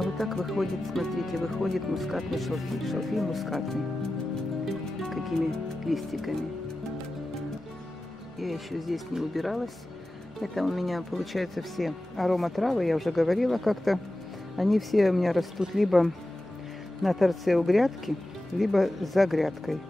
А вот так выходит, смотрите, выходит мускатный шалфей. Шалфей мускатный. Какими листиками. Я еще здесь не убиралась. Это у меня, получается, все ароматравы, я уже говорила как-то. Они все у меня растут либо на торце у грядки, либо за грядкой.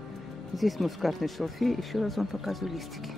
Здесь мускатный шалфей. Еще раз вам показываю листики.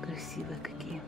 Красивые какие.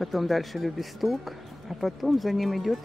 Потом дальше любесток. А потом за ним идет,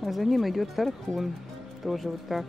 а за ним идет тархун. Тоже вот так.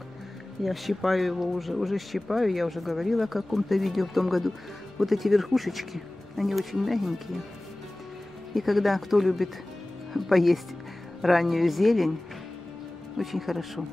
Я щипаю его уже, уже щипаю, я уже говорила в каком-то видео в том году. Вот эти верхушечки, они очень мягенькие. И когда кто любит поесть раннюю зелень, очень хорошо.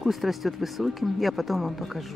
Куст растет высоким, я потом вам покажу.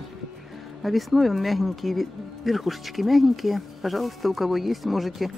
А весной он мягенький, верхушечки мягенькие. Пожалуйста, у кого есть, можете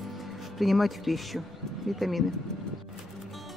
принимать в пищу витамины.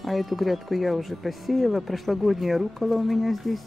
А эту грядку я уже посеяла. Прошлогодняя рукола у меня здесь.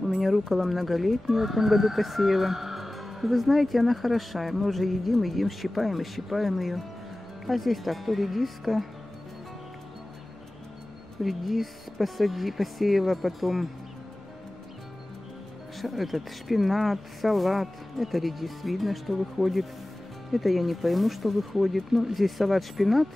У меня рукола многолетняя в этом году посеяла. Вы знаете, она хороша. Мы уже едим, едим, щипаем и щипаем ее. А здесь так, то редиска. Редис посади, посеяла, потом этот шпинат, салат. Это редис, видно, что выходит. Это я не пойму, что выходит. Ну, здесь салат, шпинат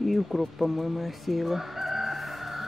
и укроп, по-моему, я сеяла.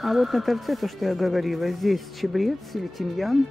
А вот на торце то, что я говорила, здесь чебрец или тимьян,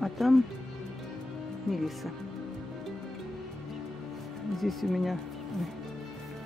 а там мелиса. Здесь у меня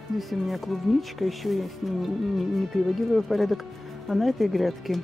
здесь у меня клубничка, еще я с ней не, не приводила в порядок. А на этой грядке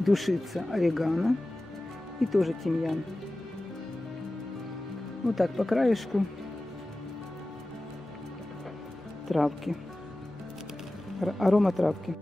душится орегано и тоже тимьян. Вот так по краешку травки, арома травки.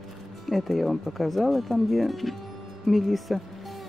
Это я вам показала, там где мелиса.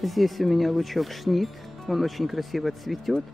Здесь у меня лучок шнит, он очень красиво цветет.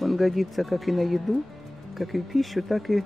Он годится как и на еду, как и в пищу, так и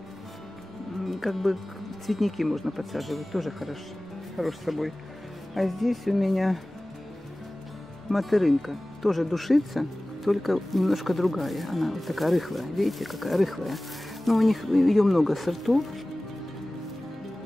как бы цветники можно подсаживать, тоже хорош, хорош собой. А здесь у меня материнка, тоже душится, только немножко другая. Она вот такая рыхлая, видите, какая рыхлая. Но у них ее много сортов.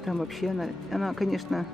Там вообще она, она, конечно,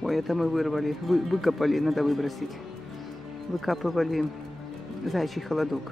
ой, это мы вырвали, вы, выкопали, надо выбросить. Выкапывали зайчий холодок.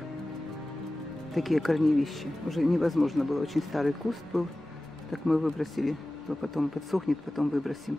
Такие корневища. Уже невозможно было, очень старый куст был. Так мы выбросили, то потом подсохнет, потом выбросим.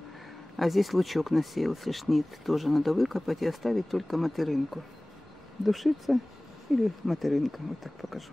А здесь лучок насеялся, шнит. Тоже надо выкопать и оставить только материнку. Душица или материнка. Вот так покажу.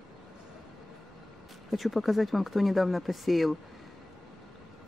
Хочу показать вам, кто недавно посеял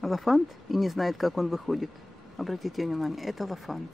лафант и не знает, как он выходит. Обратите внимание, это лафант.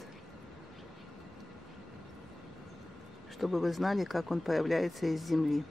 Чтобы вы знали, как он появляется из земли.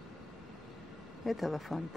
Это лафант.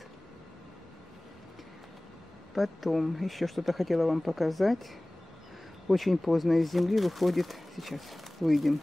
Потом еще что-то хотела вам показать. Очень поздно из земли выходит. Сейчас выйдем.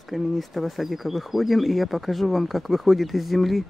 С каменистого садика выходим. И я покажу вам, как выходит из земли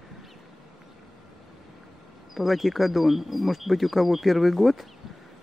платикодон. Может быть, у кого первый год.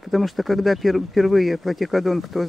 Потому что когда впервые платикодон кто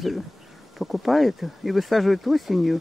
покупает и высаживает осенью,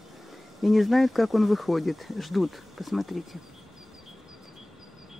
и не знает, как он выходит. Ждут. Посмотрите.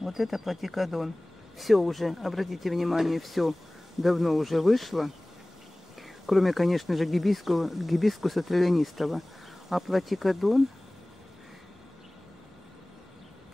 Вот это платикодон. Все уже, обратите внимание, все давно уже вышла. Кроме, конечно же, гибиску, гибискуса триллионистого. А платикодон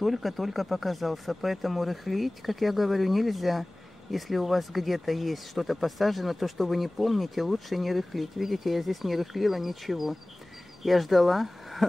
только-только показался. Поэтому рыхлить, как я говорю, нельзя. Если у вас где-то есть что-то посажено, то, что вы не помните, лучше не рыхлить. Видите, я здесь не рыхлила ничего. Я ждала,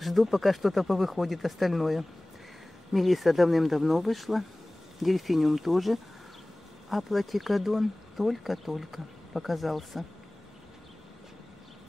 жду, пока что-то повыходит остальное. Мелиса давным-давно вышла. Дельфиниум тоже а платикодон только-только показался.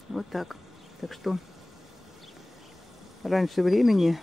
Вот так. Так что раньше времени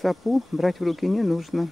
сапу брать в руки не нужно.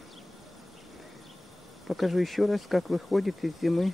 Покажу еще раз, как выходит из зимы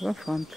лафант.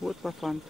Вот лафант.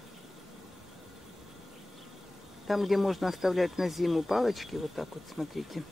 Там, где можно оставлять на зиму палочки, вот так вот, смотрите,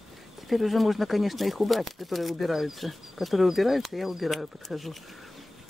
Теперь уже можно, конечно, их убрать, которые убираются. Которые убираются, я убираю, подхожу.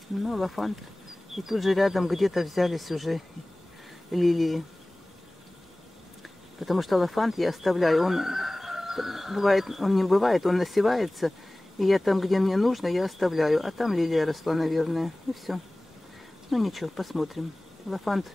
Ну, лафант. И тут же рядом где-то взялись уже лилии. Потому что лафант я оставляю. Он бывает, он не бывает, он насевается. И я там, где мне нужно, я оставляю. А там лилия росла, наверное. И все. Ну ничего, посмотрим. Лафант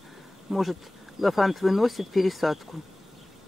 может, лафант выносит пересадку.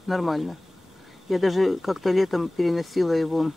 Нормально. Я даже как-то летом переносила его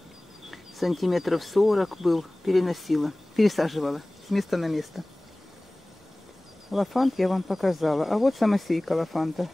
сантиметров 40 был, переносила, пересаживала с места на место. Лафант я вам показала. А вот самосейка лафанта.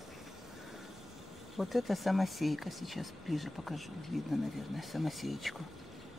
Вот это самосейка. Сейчас ближе покажу. Видно, наверное, самосеечку.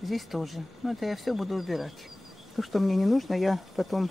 Здесь тоже. Но это я все буду убирать. То, что мне не нужно, я потом...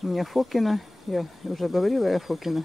У меня Фокина. Я уже говорила, я Фокина.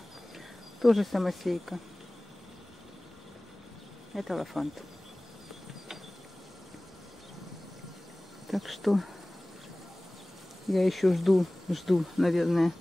Тоже самосейка. Это лафант. Так что я еще жду, жду, наверное.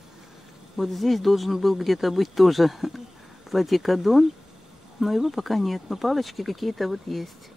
Вот здесь должен был где-то быть тоже платикодон, но его пока нет. Но палочки какие-то вот есть.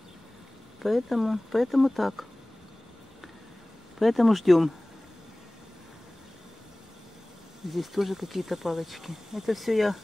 Поэтому, поэтому так. Поэтому ждем. Здесь тоже какие-то палочки. Это все я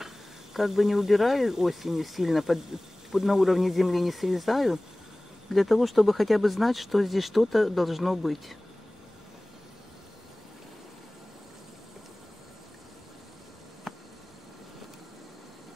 как бы не убираю осенью сильно, под, под, на уровне земли не срезаю для того, чтобы хотя бы знать, что здесь что-то должно быть.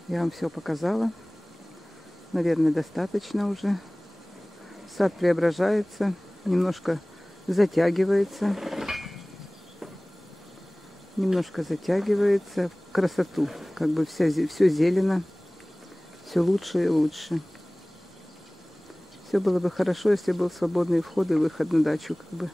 Я вам все показала. Наверное, достаточно уже. Сад преображается, немножко затягивается. Немножко затягивается в красоту. Как бы вся, все зелено. Все лучше и лучше. Все было бы хорошо, если был свободный вход и выход на дачу. Как бы.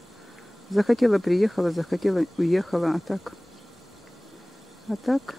Захотела, приехала, захотела, уехала, а так... А так...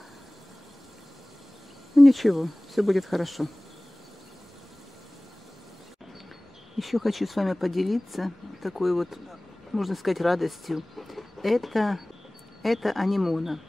Ну ничего, все будет хорошо. Еще хочу с вами поделиться такой вот, можно сказать, радостью. Это, это анимона.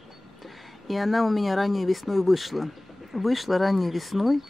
И она у меня ранней весной вышла. Вышла ранней весной.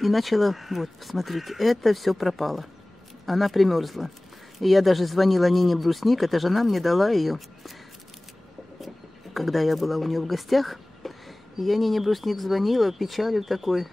И начала, вот, посмотрите, это все пропало. Она примерзла. И я даже звонила Нине Брусник, это же она мне дала ее, когда я была у нее в гостях. И я Нине Брусник звонила, печалью такой.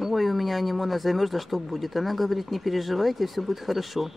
Ой, у меня анимона замерзла, что будет? Она говорит, не переживайте, все будет хорошо.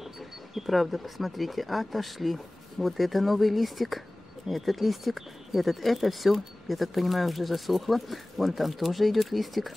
И правда, посмотрите, отошли. Вот это новый листик, этот листик, этот, это все, я так понимаю, уже засохло. Вон там тоже идет листик.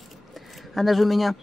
Она же у меня,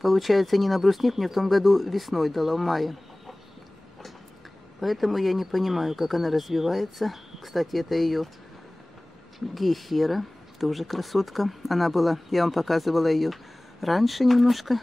получается, не на брусник, мне в том году весной дала, в мае. Поэтому я не понимаю, как она развивается. Кстати, это ее гейхера, тоже красотка. Она была, я вам показывала ее раньше немножко.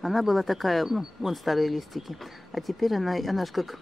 Она была такая, ну, вон старые листики. А теперь она, она же как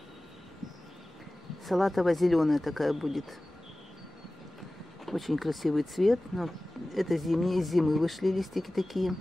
салатово-зеленая такая будет. Очень красивый цвет, но это зимние, зимы вышли листики такие.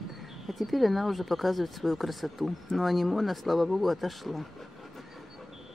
А теперь она уже показывает свою красоту. Но анимона, слава богу, отошла.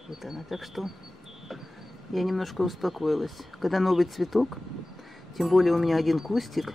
Вот она. Так что я немножко успокоилась. Когда новый цветок, тем более у меня один кустик,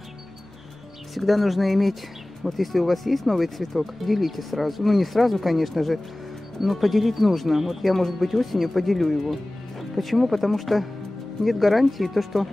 всегда нужно иметь, вот если у вас есть новый цветок, делите сразу. Ну, не сразу, конечно же, но поделить нужно. Вот я, может быть, осенью поделю его. Почему? Потому что нет гарантии, то, что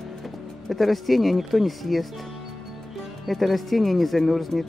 это растение никто не съест. Это растение не замерзнет.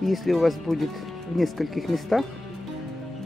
Если у вас будет в нескольких местах,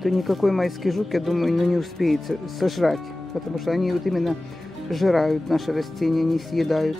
то никакой майский жук, я думаю, ну, не успеет сожрать. Потому что они вот именно жирают наши растения, не съедают.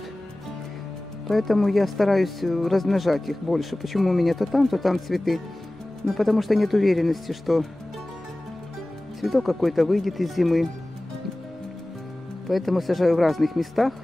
Поэтому я стараюсь размножать их больше. Почему у меня то там, то там цветы? Ну, потому что нет уверенности, что цветок какой-то выйдет из зимы. Поэтому сажаю в разных местах –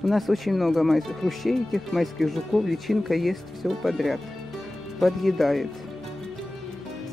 у нас очень много майских хрущей, этих майских жуков, личинка ест все подряд, подъедает.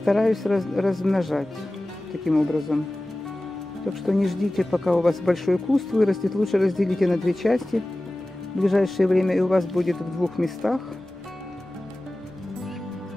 Стараюсь раз, размножать таким образом. Так что не ждите, пока у вас большой куст вырастет. Лучше разделите на две части. В ближайшее время и у вас будет в двух местах.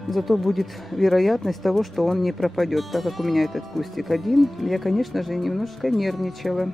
Зато будет вероятность того, что он не пропадет. Так как у меня этот кустик один, я, конечно же, немножко нервничала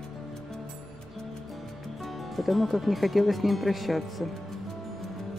потому как не хотела с ним прощаться.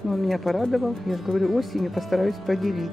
Но он меня порадовал. Я же говорю, осенью постараюсь поделить.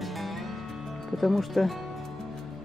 Потому что,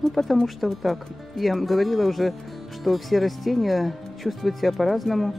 ну потому что вот так. Я говорила уже, что все растения чувствуют себя по-разному.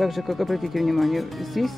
Так же, как, обратите внимание, здесь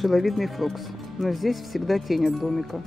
шиловидный флокс. Но здесь всегда тень от домика.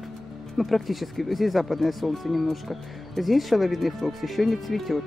ну практически, здесь западное солнце немножко. Здесь шиловидный флокс еще не цветет.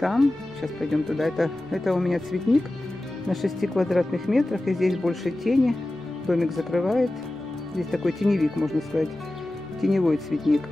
Там, сейчас пойдем туда, это, это у меня цветник на 6 квадратных метрах, и здесь больше тени, домик закрывает. Здесь такой теневик, можно сказать, теневой цветник.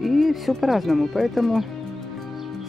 И все по-разному, поэтому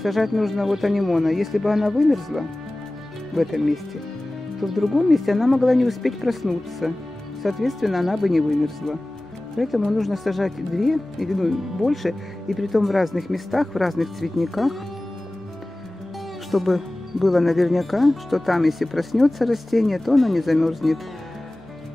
сажать нужно вот анимона. Если бы она вымерзла в этом месте, то в другом месте она могла не успеть проснуться. Соответственно, она бы не вымерзла. Поэтому нужно сажать две или ну, больше, и при том в разных местах, в разных цветниках, чтобы было наверняка, что там, если проснется растение, то оно не замерзнет.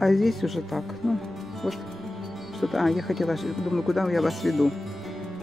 А здесь уже так. Ну, вот что-то... А, я хотела... Думаю, куда я вас веду.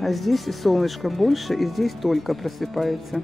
А здесь солнышко больше, и здесь только просыпается.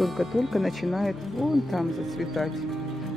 Только-только начинает вон там зацветать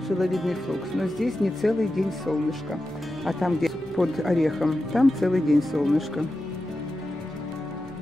шиловидный флукс. Но здесь не целый день солнышко. А там, где под орехом, там целый день солнышко.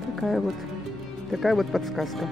Такая вот, такая вот подсказка.